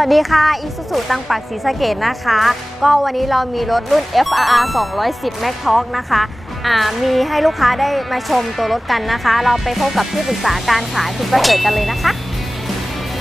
วัสดีค่ะอีซูซูตังปักศรีสะเกดนะคะ ก็วันนี้เรามีรถรุ่น FRR 210 Max Talk นะคะอ่ามีให้ลูกค้าได้มาชมตัวรถกันนะคะ เราไปพบกับที่ปรึกษาการขายคุณประเสริฐกันเลยนะคะ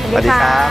สวัสดีครับ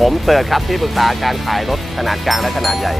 ผมเปิดครับที่ปรึกษาการขายรถขนาดกลางและขนาดใหญ่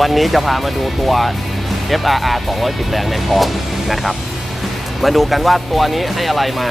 วันนี้จะพามาดูตัว FRR 210 แรงในคลองนะครับ มาดูกันว่าตัวนี้ให้อะไรมา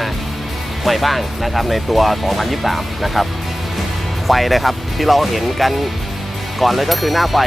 ใหม่บ้างนะครับในตัว 2023 นะครับ ไฟนะครับ ที่เราเห็นกันก่อนเลยก็คือหน้าไฟ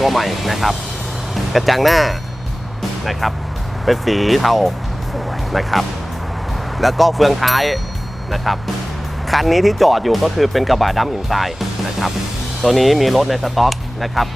ตัวใหม่นะครับ กระจังหน้านะครับ เป็นสีเทาสวยนะครับ แล้วก็เฟืองท้ายนะครับคันนี้ที่จอดอยู่ก็คือเป็นกระบะดำหินทรายนะครับ ตัวนี้มีรถในสต็อกนะครับ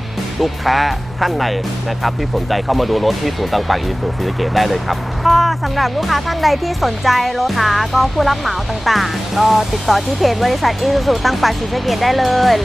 ลูกค้าท่านใดนะครับที่สนใจเข้ามาดูรถที่ศูนย์ต่างๆอีสุศรีสะเกดได้เลยครับก็สำหรับลูกค้าท่านใดที่สนใจรถหาก็ผู้รับเหมาต่างๆ ก็ติดต่อที่เพจบริษัทอีซูซูตังปักศรีสะเกดได้เลย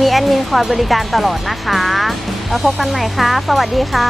มีแอดมินคอยบริการตลอดนะคะ แล้วพบกันใหม่ค่ะ สวัสดีค่ะ